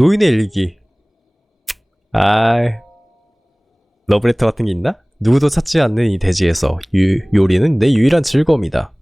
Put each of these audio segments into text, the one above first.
노인의 일기. 아이. 러브레터 같은 게 있나? 누구도 찾지 않는 이 대지에서 유, 요리는 내 유일한 즐거움이다.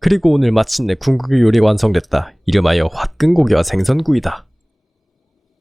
그리고 오늘 마침내 궁극의 요리가 완성됐다. 이름하여 화끈고기와 생선구이다.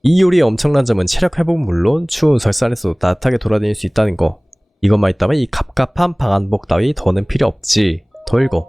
이 요리의 엄청난 점은 체력 회복은 물론 추운 설산에서도 따뜻하게 돌아다닐 수 있다는 거. 이것만 있다면 이 갑갑한 방한복 따위 더는 필요 없지. 더 읽어.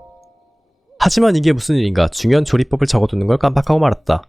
하지만 이게 무슨 일인가 중요한 조리법을 적어두는 걸 깜빡하고 말았다.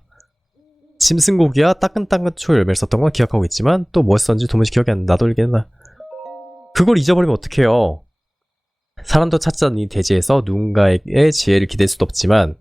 짐승고기와 따끈따끈 초 열매를 썼던 건 기억하고 있지만 또 썼는지 도무지 기억이 안 나. 나도 읽겠나. 그걸 잊어버리면 어떡해요. 사람도 이 대지에서 누군가의 지혜를 기댈 수도 없지만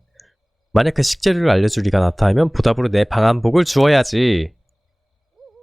만약 그 식재료를 알려줄 리가 나타나면 보답으로 내 방한복을 주어야지.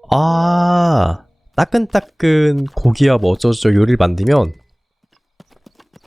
아, 따끈따끈 고기와 뭐 어쩌고저쩌고 요리를 만들면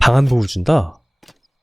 방한복을 준다?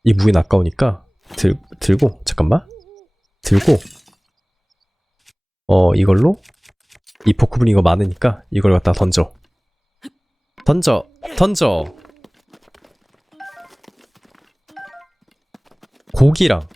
이 무기는 아까우니까 들, 들고 잠깐만 들고 어 이걸로 이 복구분 이거 많으니까 이걸 갖다 던져 던져 던져 고기랑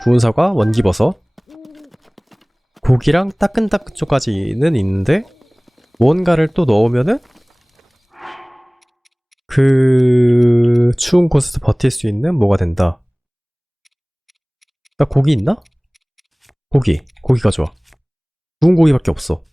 구운 사과 원기버섯 고기랑 따끈따끈 쪽까지는 있는데 뭔가를 또 넣으면은 그 추운 곳에서 버틸 수 있는 뭐가 된다. 나 고기 있나? 고기, 고기가 좋아. 구운 고기밖에 없어.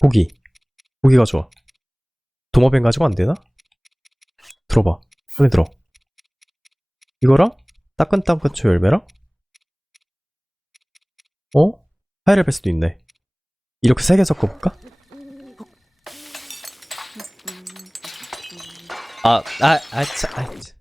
고기, 고기가 좋아. 도마뱀 가지고 안 되나? 들어봐, 손에 들어. 이거랑 따끈따끈 초 열매랑 어? 파이를 뺄 수도 있네. 이렇게 세 개 섞어볼까? 아, 아, 아, 차, 아, 차.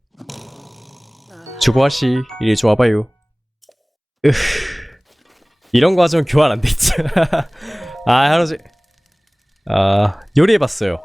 주보아씨, 이리 좋아봐요. 으, 이런 거 하자면 교환 안 됐지. 아, 할아버지. 아, 요리해봤어요.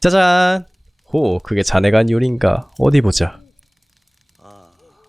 짜잔! 호, 그게 자네가 한 요리인가? 어디 보자.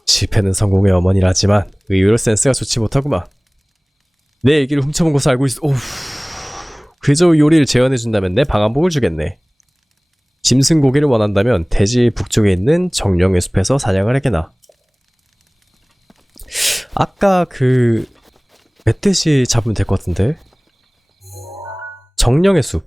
실패는 성공의 어머니라지만 의외로 센스가 좋지 못하구만. 내 얘기를 훔쳐본 것을 알고 있어. 오우. 그저 요리를 재현해준다면 내 방한복을 주겠네. 짐승 고기를 원한다면 대지 북쪽에 있는 정령의 숲에서 사냥을 해게나. 아까 그 멧돼지 잡으면 될 것 같은데. 정령의 숲.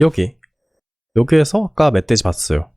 여기. 여기에서 아까 멧돼지 봤어요.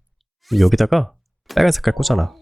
여기다가 빨간 색깔 꽂아놔.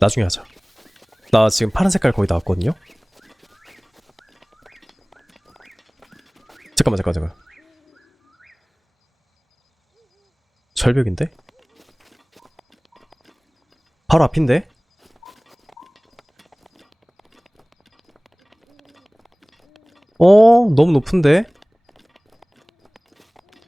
나중에 하자. 나 지금 파란 색깔 거의 다 왔거든요. 잠깐만 잠깐만 잠깐. 절벽인데? 바로 앞인데? 어, 너무 높은데?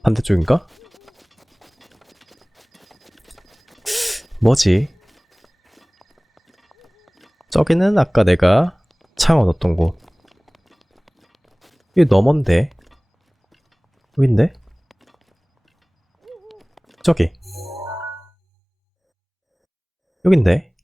반대쪽인가? 뭐지? 저기는 아까 내가 창 얻었던 곳. 이게 너먼데? 여긴데? 저기. 여긴데?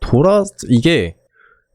돌아, 이게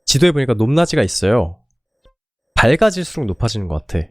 지도에 보니까 높낮이가 있어요. 밝아질수록 높아지는 것 같아.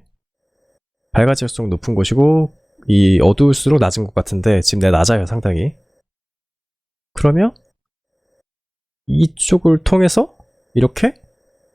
밝아질수록 높은 곳이고, 이 어두울수록 낮은 것 같은데, 지금 내가 낮아요, 상당히. 그러면, 이쪽을 통해서, 이렇게?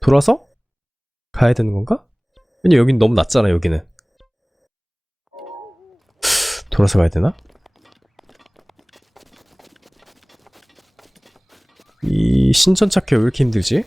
돌아서? 가야 되는 건가? 왜냐, 여긴 너무 낮잖아, 여기는. 돌아서 가야 되나? 이 신전 찾기 왜 이렇게 힘들지?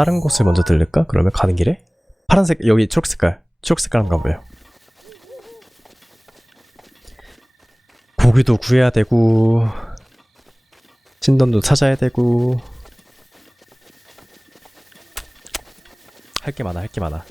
다른 곳을 먼저 들릴까? 그러면 가는 길에? 파란색 여기 초록색깔 초록색깔 한번 가봐요 고기도 구해야 되고 신전도 찾아야 되고 할 게 많아 할 게 많아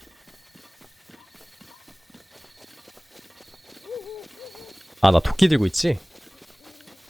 아, 나 토끼 들고 있지?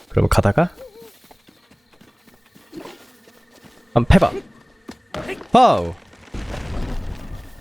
그러면 가다가 한 패봐. 와우.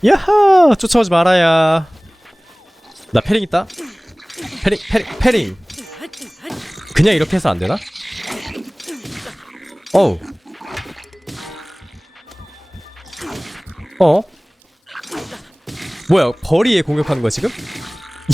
야하! 쫓아오지 말아야. 나 패링 있다. 패링, 패링, 패링. 그냥 이렇게 해서 안 되나? 어우. 어? 뭐야, 벌이에 공격하는 거야, 지금?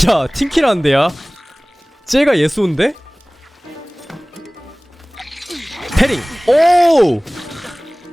야, 팀킬하는데, 야. 쟤가 예수인데? 패링! 오!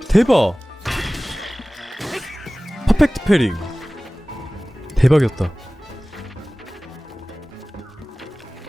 대박! 패링. 대박이었다.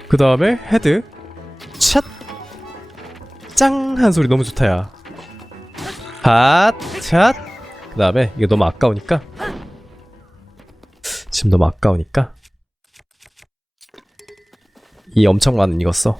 그 다음에 헤드. 샷! 짱! 한 소리 너무 좋다, 야. 핫! 샷! 그 다음에 이거 너무 아까우니까. 지금 너무 아까우니까. 이 엄청 많은 이거 써.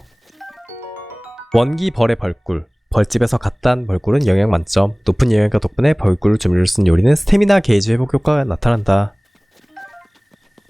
원기 벌의 벌꿀. 벌집에서 갓단 벌꿀은 영양 만점. 높은 영양가 덕분에 벌꿀 주물을 쓴 요리는 스태미나 게이지 회복 효과가 나타난다.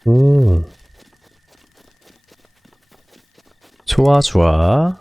오. 좋아, 좋아.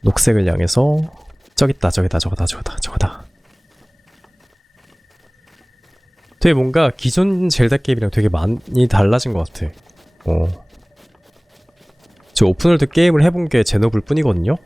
녹색을 향해서 저기다, 저기다, 저거다, 저거다, 저거다. 되게 뭔가 기존 젤다 게임이랑 되게 많이 달라진 것 같아. 어. 저 오픈월드 게임을 해본 게 제노블 뿐이거든요?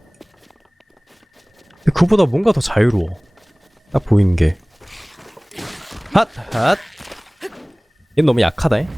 그보다 뭔가 더 자유로워. 딱 보이는 게. 핫! 핫! 얘 너무 약하다, 잉?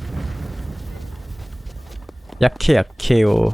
약해, 약해요.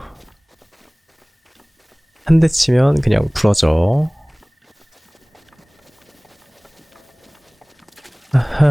한 대 치면 그냥 부러져.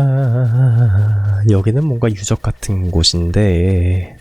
아하, 여기는 뭔가 유적 같은 곳인데,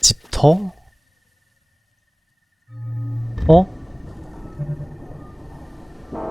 집터? 어?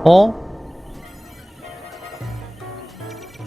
어?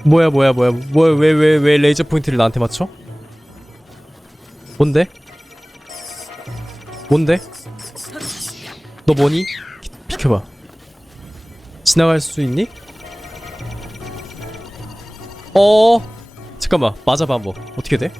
뭐야 뭐야 뭐야 뭐야 왜 왜 왜 레이저 포인트를 나한테 맞춰? 뭔데? 뭔데? 너 뭐니? 비- 비켜봐 지나갈 수 있니? 어 잠깐만 맞아봐 한번 어떻게 돼?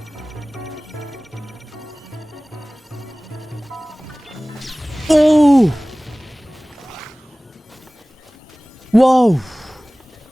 와우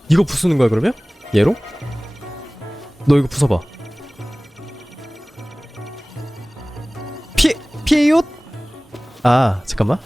이거 부수는 거야 그러면? 얘로? 너 이거 부숴봐 피해 피해요? 아 잠깐만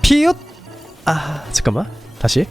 피해요? 아 잠깐만 다시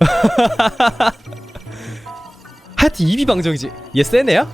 하여튼 입이 방정이지 얘센 애야?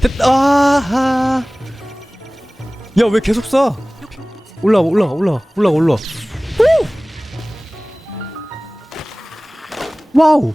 됐다 아하 야 왜 계속 쏴 올라와 올라와 올라와 올라와 올라와 오! 와우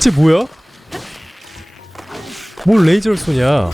쟤 뭐야? 뭘 레이저를 쏘냐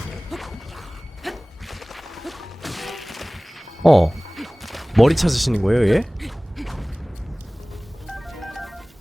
어 머리 찾으시는 거예요 얘?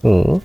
어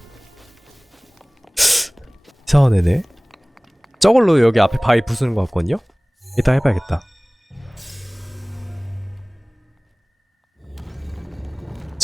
이상한 애네 저걸로 여기 앞에 바위 부수는 것 같거든요? 이따 해봐야겠다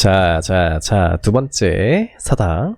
자, 자, 자, 두 번째 사당.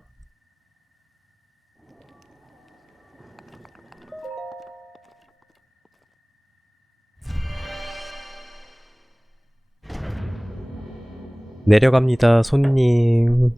내려갑니다, 손님.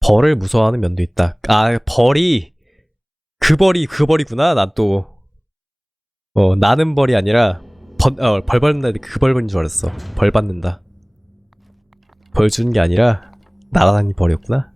벌을 무서워하는 면도 있다. 아, 벌이 그 벌이 그 벌이구나. 난 또 어, 나는 벌이 아니라 벌, 어, 벌 받는다 그 벌인 줄 알았어. 벌 받는다. 벌 주는 게 아니라 날아다니 버렸구나.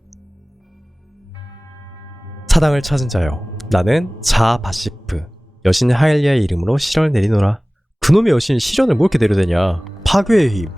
사당을 찾은 자여. 나는 자바시프. 여신 하일리아의 이름으로 시련을 내리노라. 그놈의 여신 시련을 뭐 이렇게 내려대냐. 파괴의 힘.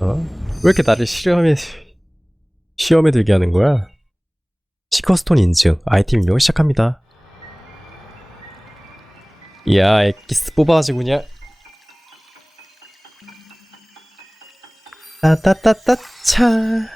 어? 왜 이렇게 나를 시험에 시험에 들게 하는 거야? 시커스톤 인증 아이템 입력을 시작합니다. 이야 엑기스 뽑아가지고 그냥 따따따따차.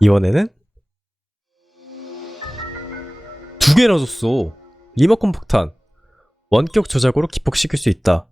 이번에는 두 개나 줬어. 리모컨 폭탄. 원격 조작으로 기폭시킬 수 있다.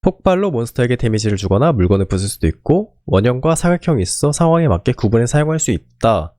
폭발로 몬스터에게 데미지를 주거나 물건을 부술 수도 있고 원형과 사각형이 있어 상황에 맞게 구분해 사용할 수 있다.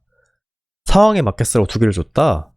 상황에 맞게 쓰라고 두 개를 줬다.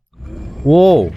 오!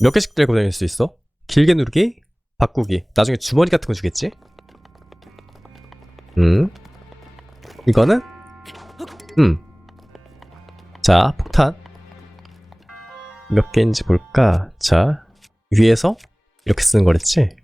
몇 개씩 들고 다닐 수 있어? 길게 누르기, 바꾸기. 나중에 주머니 같은 거 주겠지? 음. 이거는? 음. 자, 폭탄. 몇 개인지 볼까? 자, 위에서 이렇게 쓰는 거랬지?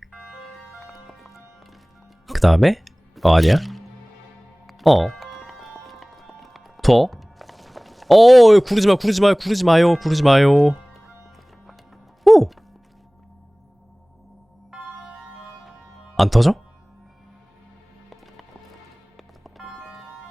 그 다음에, 어, 아니야. 어. 더. 어, 구르지 마, 구르지 마요, 구르지 마요, 구르지 마요. 안 터져?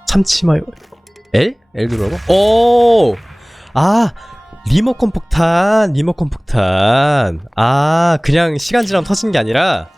참치 마요. L? L 누르라고? 오! 아, 리모컨 폭탄, 리모컨 폭탄. 아, 그냥 시간 지나면 터지는 게 아니라,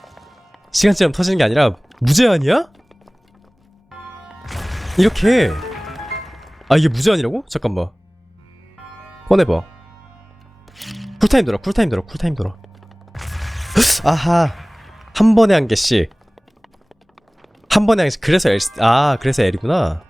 시간 지나면 터지는 게 아니라, 무제한이야? 이렇게. 아, 이게 무제한이라고? 잠깐만. 꺼내봐. 쿨타임 돌아, 쿨타임 돌아, 쿨타임 돌아. 아하. 한 번에 한 개씩. 한 번에 한 개씩. 그래서 L, 아, 그래서 L이구나.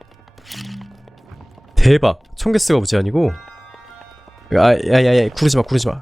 대박. 총개수가 무제한이고. 아, 야, 야, 야, 구르지 마, 구르지 마.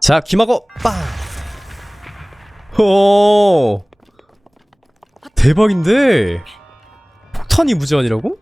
자, 김하고, 빵! 오! 대박인데? 폭탄이 무제한이라고?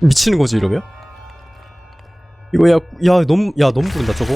미치는 거지, 이러면? 이거, 야, 야, 너무, 야, 너무 부른다, 저거.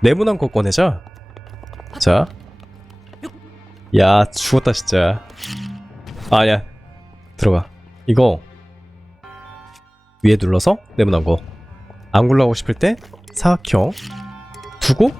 네모난 거 꺼내자. 자. 야, 죽었다, 진짜. 아, 야. 들어가. 이거. 위에 눌러서 네모난 거. 안 굴러가고 싶을 때 사각형 두고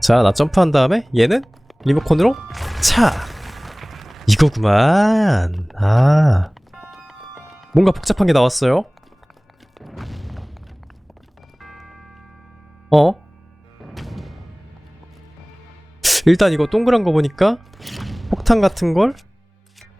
자, 나 점프한 다음에 얘는 리모컨으로 차. 이거구만. 아. 뭔가 복잡한 게 나왔어요. 어? 일단 이거 동그란 거 보니까 폭탄 같은 걸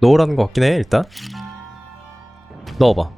넣으라는 것 같긴 해, 일단. 넣어봐.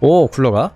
오, 굴러가.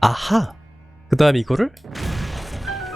아하. 그 다음에 이거를?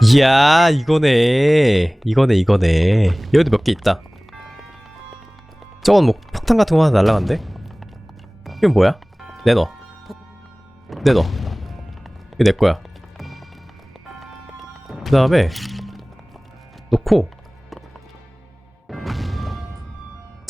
이야, 이거네. 이거네, 이거네. 여기도 몇 개 있다. 저건 뭐 폭탄 같은 거 하나 날라간대? 이건 뭐야? 내놔. 내놔. 이거 내 거야. 그 다음에 놓고.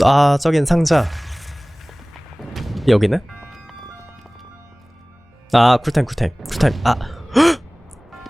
아 저긴 상자. 여기는? 아 쿨타임 쿨타임 쿨타임. 아나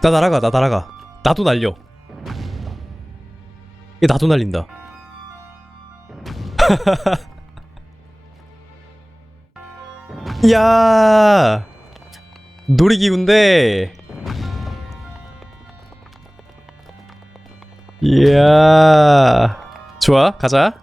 날아가 나 날아가. 나도 날려. 이게 나도 날린다. 야! 놀이기구인데 이야. 좋아 가자.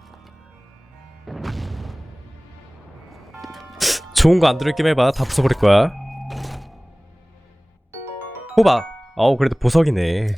좋은 거 안 들을 게임 해봐. 다 부숴버릴 거야. 호박. 어우 그래도 보석이네.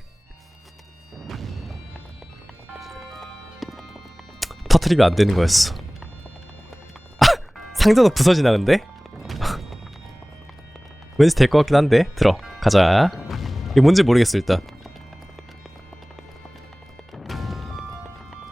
터트리면 안 되는 거였어. 아 상자도 부서지나 근데? 왠지 될 것 같긴 한데? 들어 가자. 이게 뭔지 모르겠어 일단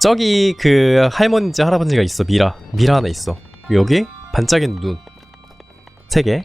저기 그 할머니인지 할아버지가 있어 미라 미라 하나 있어 여기 반짝이는 눈세 개.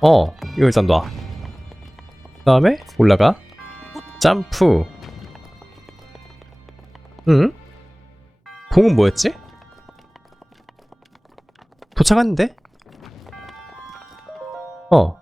어, 이거 일단 놔. 그 다음에 올라가. 점프. 응? 봉은 뭐였지? 도착했는데? 어.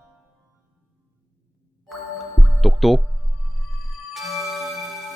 똑똑.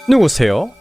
누구세요?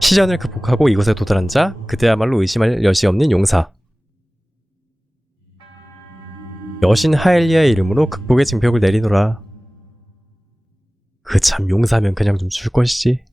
시전을 극복하고 이곳에 도달한 자, 그대야말로 의심할 여지 없는 용사. 여신 하엘리아의 이름으로 극복의 징표를 내리노라. 그 참 용사면 그냥 좀 줄 것이지.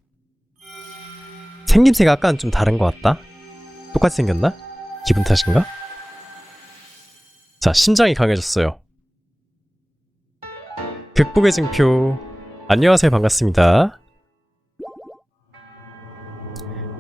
생김새가 아까는 좀 다른 것 같다. 똑같이 생겼나? 기분 탓인가? 자, 심장이 강해졌어요. 극복의 징표. 안녕하세요, 반갑습니다.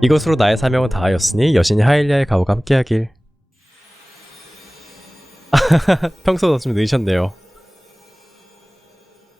이것으로 나의 사명은 다하였으니 여신이 하일리아의 가오가 함께하길. 평소보다 좀 늦으셨네요.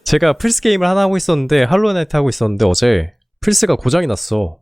제가 플스 게임을 하나 하고 있었는데 할로나이트 하고 있었는데 어제 플스가 고장이 났어.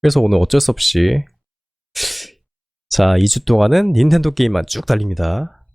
그래서 오늘 어쩔 수 없이 자 2주 동안은 닌텐도 게임만 쭉 달립니다.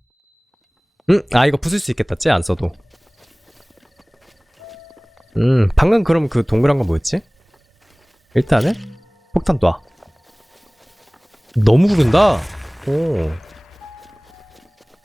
음, 아 이거 부술 수 있겠다. 쟤 안 써도. 음, 방금 그럼 그 동그란 건 뭐였지? 일단은 폭탄 놔. 너무 구른다. 오.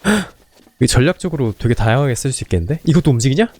이 전략적으로 되게 다양하게 쓸 수 있겠는데? 이것도 움직이냐?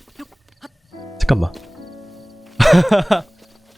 잠깐만.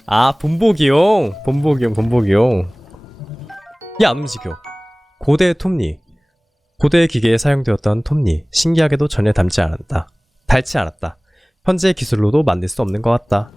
아, 본보기용. 본보기용, 본보기용. 야, 안 움직여. 고대 톱니. 고대 기계에 사용되었던 톱니. 신기하게도 전혀 닮지 않았다. 닳지 않았다. 현재 기술로도 만들 수 없는 것 같다.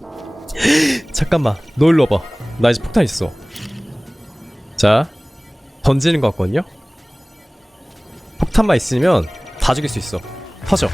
잠깐만, 너 일로 와봐. 나 이제 폭탄 있어. 자, 던지는 것 같거든요? 폭탄만 있으면 다 죽일 수 있어. 터져.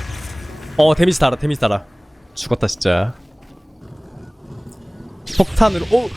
어, 데미지 달아, 데미지 달아. 죽었다, 진짜. 폭탄으로, 오!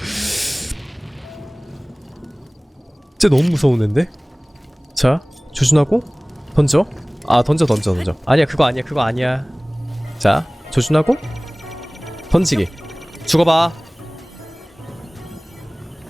진짜 너무 무서우는데? 자, 조준하고, 던져. 아, 던져, 던져, 던져. 아니야, 그거 아니야, 그거 아니야. 자, 조준하고, 던지기. 죽어봐.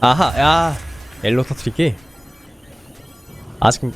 아하, 야. 엘로 터트리기. 아직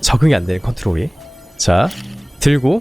적응이 안 되는 컨트롤이. 자, 들고,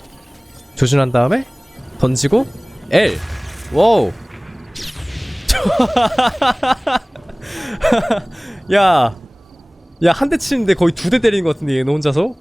조준한 다음에, 던지고, L. 와우. 야. 야, 한 대 치는데 거의 두 대 때리는 것 같은데, 얘너 혼자서?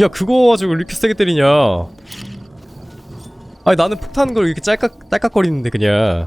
야, 그거 가지고 이렇게 세게 때리냐. 아니, 나는 폭탄 걸 이렇게 짤깍, 딸깍거리는데, 그냥.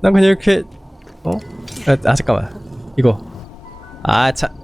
난 그냥 이렇게, 어? 아, 아 잠깐만. 이거. 아, 차.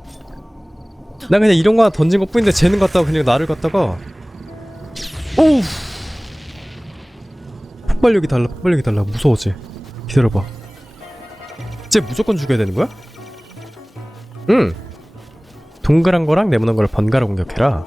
난 그냥 이런 거 하나 던진 것 뿐인데, 쟤는 갖다가 그냥 나를 갖다가. 오우! 폭발력이 달라, 폭발력이 달라. 무서워, 쟤. 기다려봐. 쟤 무조건 죽여야 되는 거야? 응. 동그란 거랑 네모난 거를 번갈아 공격해라.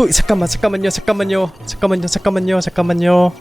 또 잠깐만 잠깐만요 잠깐만요 잠깐만요 잠깐만요 잠깐만요.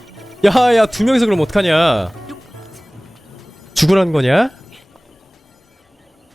야야 두 명이서 그럼 어떡하냐? 죽으라는 거냐?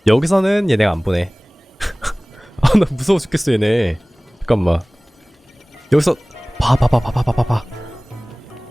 여기서는 얘네가 안 보내. 아나 무서워 죽겠어 얘네. 잠깐만. 여기서 봐봐봐봐봐봐봐.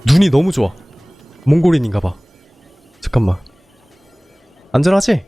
눈이 너무 좋아. 몽골인인가봐. 잠깐만. 안전하지?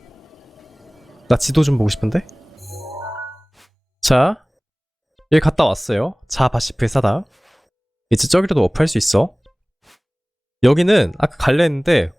나 지도 좀 보고 싶은데? 자, 여기 갔다 왔어요. 자, 바시프의 사당. 이제 저기라도 업할 수 있어. 여기는 아까 갈래 했는데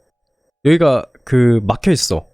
여기가 그 막혀 있어.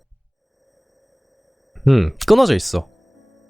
음, 끊어져 있어.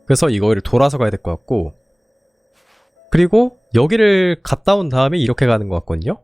그래서 이거를 돌아서 가야 될 것 같고. 그리고 여기를 갔다 온 다음에 이렇게 가는 것 같거든요.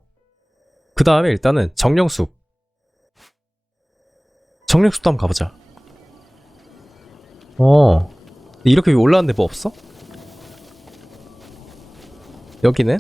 그 다음에 일단은 정령숲. 정령숲도 한번 가보자. 어. 이렇게 올라왔는데 뭐 없어? 여기는?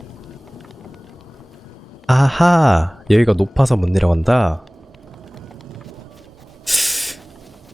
아하, 여기가 높아서 못 내려간다.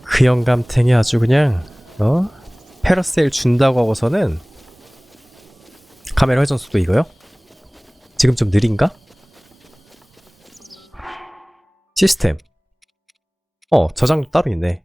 그 영감탱이 아주 그냥, 어? 페러세일 준다고 하고서는 카메라 회전 속도 이거요? 지금 좀 느린가? 시스템. 어, 저장도 따로 있네.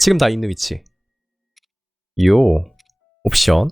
지금 나 있는 위치. 요. 옵션.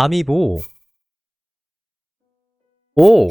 아미보. 오!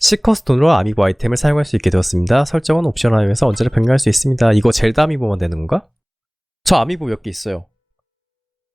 시커스톤으로 아미보 아이템을 사용할 수 있게 되었습니다. 설정은 옵션화에서 언제나 변경할 수 있습니다. 이거 젤다 아미보만 되는 건가? 저 아미보 몇 개 있어요.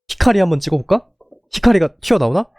히카리 한번 찍어볼까? 히카리가 튀어나오나?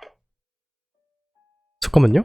잠깐만요.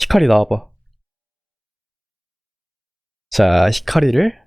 히카리 나와봐. 자, 히카리를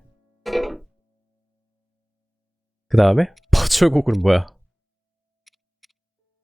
그 다음에 고글은 뭐야?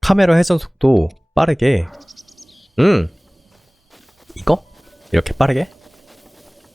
카메라 회전 속도 빠르게. 음. 이거? 이렇게 빠르게?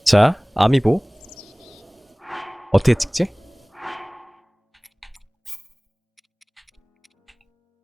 자 아미보. 어떻게 찍지?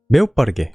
매우 빠르게.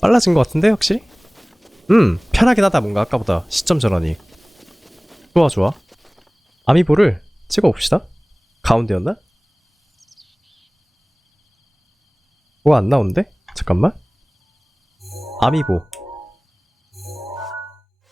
빨라진 것 같은데 확실히? 음 편하긴 하다 뭔가 아까보다. 시점 전환이. 좋아 좋아. 아미보를 찍어봅시다. 가운데였나? 뭐안 나오는데? 잠깐만. 아미보.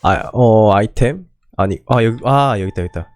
아, 어, 아이템? 아니, 아, 여기, 아, 여기 있다, 여기 있다.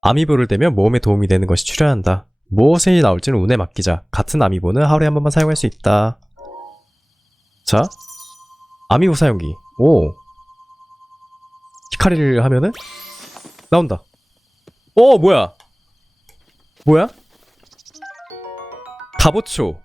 아미보를 대면 모험에 도움이 되는 것이 출연한다. 무엇이 나올지는 운에 맡기자. 같은 아미보는 하루에 한 번만 사용할 수 있다. 자, 아미보 사용기. 오. 히카리를 하면은 나온다. 오, 뭐야? 뭐야? 갑오초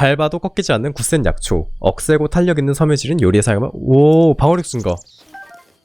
밟아도 꺾이지 않는 굳센 약초 억세고 탄력 있는 섬유질은 요리에 사용하면 오 방어력 증가.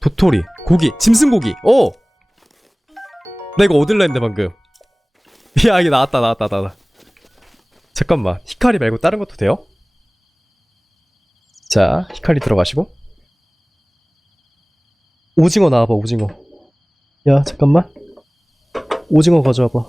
도토리 고기 짐승고기. 오! 나 이거 얻을라 했는데 방금? 야 이게 나왔다 나왔다 나왔다. 잠깐만 히카리 말고 다른 것도 돼요? 자 히카리 들어가시고. 오징어 나와봐 오징어. 야 잠깐만. 오징어 가져와봐.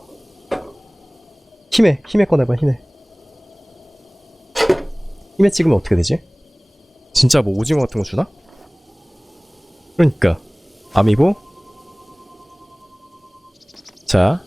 힘에 힘에 꺼내봐 힘에 힘에 찍으면 어떻게 되지? 진짜 뭐 오징어 같은 거 주나? 그러니까 아미보 자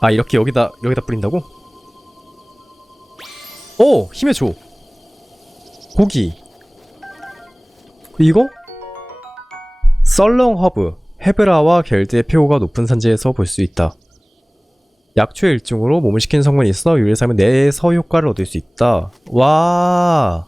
아 이렇게 여기다 여기다 뿌린다고? 오 힘에 줘 고기 이거? 썰렁 허브 헤브라와 겔드의 표고가 높은 산지에서 볼 수 있다 약초의 일종으로 몸을 식히는 성분이 있어 유리를 사면 내서 효과를 얻을 수 있다 와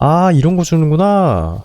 아 이런 거 주는구나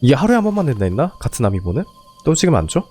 이게 하루에 한 번만 된다 했나? 같은 아미보는? 또 지금 안 줘?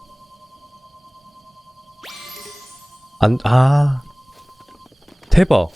안, 아. 대박.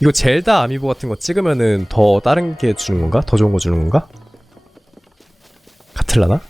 이거 젤다 아미보 같은 거 찍으면은 더 다른 게 주는 건가? 더 좋은 거 주는 건가? 같을라나?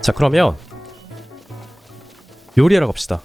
자, 그러면 요리하러 갑시다.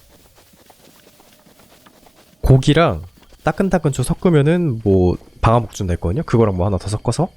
고기랑 따끈따끈 초 섞으면은 뭐 방아목 준다 했거든요? 그거랑 뭐 하나 더 섞어서?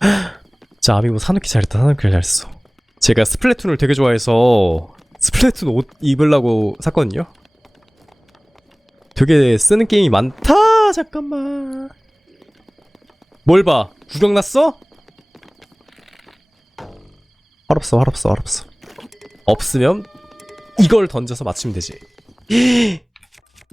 자 아미고 사누키 잘했다. 사누키 잘했어. 제가 스플래툰을 되게 좋아해서 스플래툰 옷 입으려고 샀거든요. 되게 쓰는 게임이 많다! 잠깐만. 뭘 봐? 구경 났어? 활 없어 활 없어 활 없어. 없으면 이걸 던져서 맞추면 되지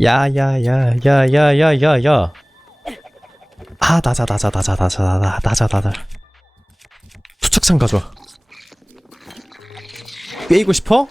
야야야야야야야야 아 나자 나자 나자 나자 나자 나자 나자 투척창 가져와 빼이고 싶어?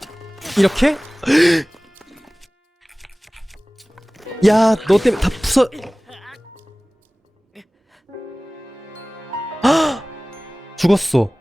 이렇게? 야 너 때문에 다 부서 죽었어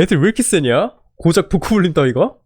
애들 왜 이렇게 세냐? 고작 보크블린 따위가?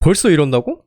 벌써 이런다고?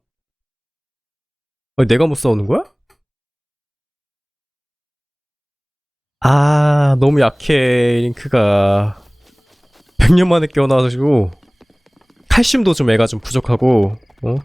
아니, 내가 못 싸우는 거야? 아, 너무 약해, 링크가. 100년 만에 깨어나가지고, 칼슘도 좀 애가 좀 부족하고, 어?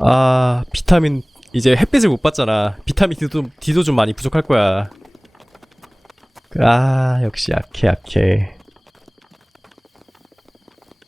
아, 비타민, 이제 햇빛을 못 받잖아. 비타민 D도, D도 좀 많이 부족할 거야. 아, 역시 약해, 약해.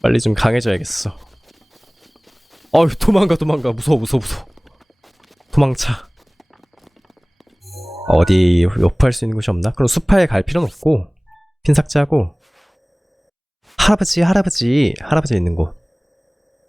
빨리 좀 강해져야겠어. 어휴 도망가 도망가. 무서워 무서워 무서워. 도망차. 어디 요프할 수 있는 곳이 없나? 그럼 숲파에 갈 필요는 없고 핀 삭제하고. 할아버지 할아버지. 할아버지 있는 곳.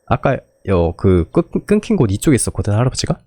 아까 여그 끊긴 곳 이쪽에 있었거든 할아버지가?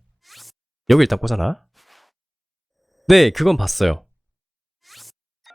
여기 일단 꽂아놔. 네 그건 봤어요.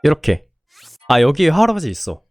이렇게. 아 여기에 할아버지 있어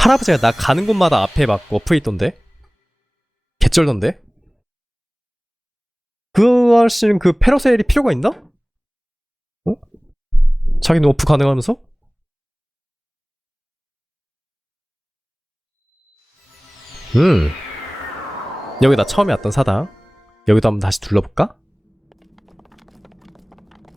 할아버지가 나 가는 곳마다 앞에 막 워프 있던데? 개쩔던데? 그 아저씨는 그 페러셀이 필요가 있나? 어? 자기는 워프 가능하면서? 음. 여기 나 처음에 왔던 사당. 여기도 한번 다시 둘러볼까?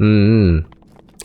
음.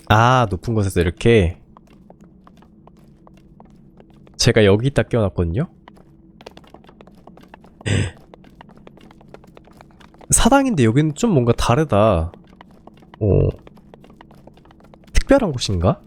아, 높은 곳에서 이렇게. 제가 여기 딱 끼워놨거든요? 사당인데 여기는 좀 뭔가 다르다. 어. 특별한 곳인가?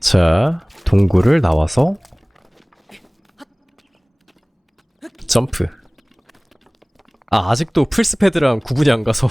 자, 동굴을 나와서 점프. 아, 아직도 플스패드랑 구분이 안 가서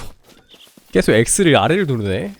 계속 X를 아래를 누르네.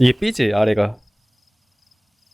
이게 B지, 아래가.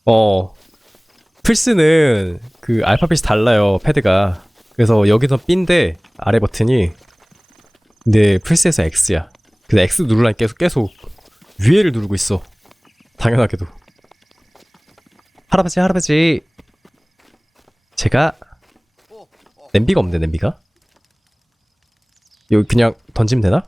어, 플스는 그 알파벳이 달라요 패드가. 그래서 여기서 B인데 아래 버튼이 근데 플스에서 X야. 근데 X 누르라니 계속 계속 위에를 누르고 있어. 당연하게도. 할아버지 할아버지. 제가 냄비가 없네 냄비가? 여기 그냥 던지면 되나?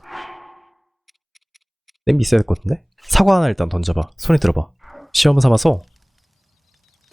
냄비 있어야 될 것 같은데? 사과 하나 일단 던져봐. 손에 들어봐. 시험 삼아서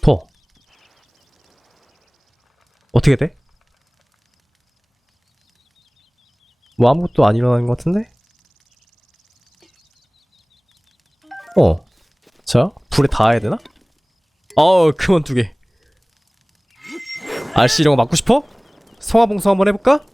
더 어떻게 돼? 뭐 아무것도 안 일어나는 것 같은데? 어. 자, 불에 닿아야 되나? 어 그만 두개 알씨 이런 거 맞고 싶어? 성화봉송 한번 해볼까?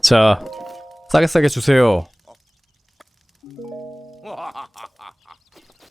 자 싸게 싸게 주세요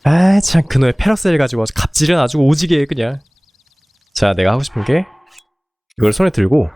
아 참 그놈의 페러셀 가지고 갑질은 아주 오지게 해 그냥 자 내가 하고 싶은 게 이걸 손에 들고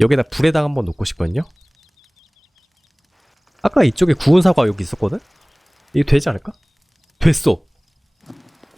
여기다 불에다 한번 놓고 싶거든요. 아까 이쪽에 구운 사과 여기 있었거든? 이게 되지 않을까? 됐어.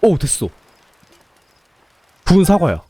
오 됐어. 구운 사과야.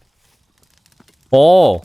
어.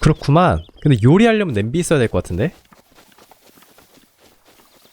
그렇구만. 근데 요리하려면 냄비 있어야 될 것 같은데?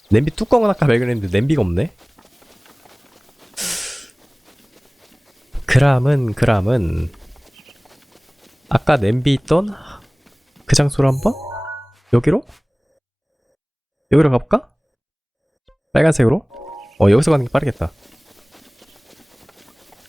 냄비 뚜껑은 아까 발견했는데 냄비가 없네 그람은 그람은 아까 냄비 있던 그 장소로 한번? 여기로? 여기로 가볼까? 빨간색으로? 어 여기서 가는 게 빠르겠다.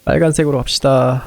빨간색으로 갑시다.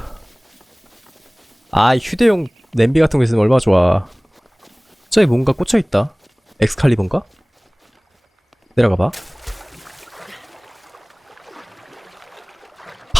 아 휴대용 냄비 같은 거 있으면 얼마나 좋아. 저기 뭔가 꽂혀있다. 엑스칼리버인가? 내려가봐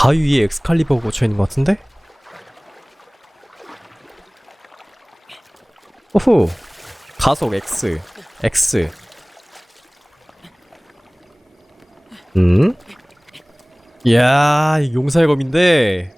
바위 위에 엑스칼리버가 꽂혀있는 것 같은데? 오후 가속 X X 음? 이야 이 용사의 검인데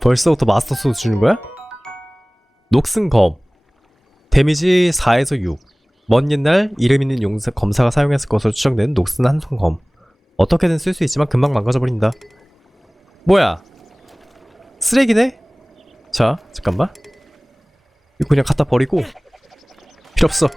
벌써부터 마스터 소드 주는 거야? 녹슨 검 데미지 4에서 6. 먼 옛날 이름 있는 용사, 검사가 사용했을 것으로 추정되는 녹슨 한손 검. 어떻게든 쓸 수 있지만 금방 망가져버린다. 뭐야? 쓰레기네? 자, 잠깐만. 이거 그냥 갖다 버리고. 필요 없어.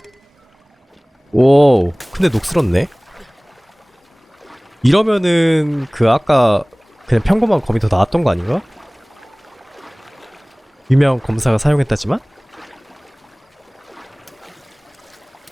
오, 근데 녹슬었네. 이러면은 그 아까 그냥 평범한 검이 더 나았던 거 아닌가? 유명 검사가 사용했다지만?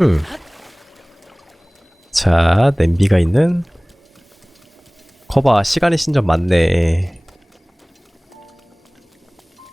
음. 자, 냄비가 있는 거봐, 시간의 신전 맞네.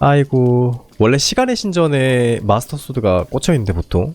아이고, 원래 시간의 신전에 마스터 소드가 꽂혀있는데 보통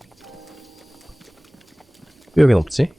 왜 여긴 없지?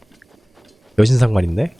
여신상만 있네?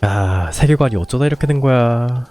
아, 세계관이 어쩌다 이렇게 된 거야.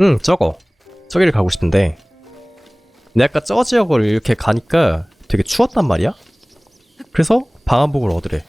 응, 저거. 저기를 가고 싶은데. 내가 아까 저 지역을 이렇게 가니까 되게 추웠단 말이야? 그래서 방한복을 얻으래.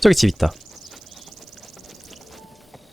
저기 집 있다.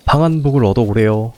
방한복을 얻어오래요.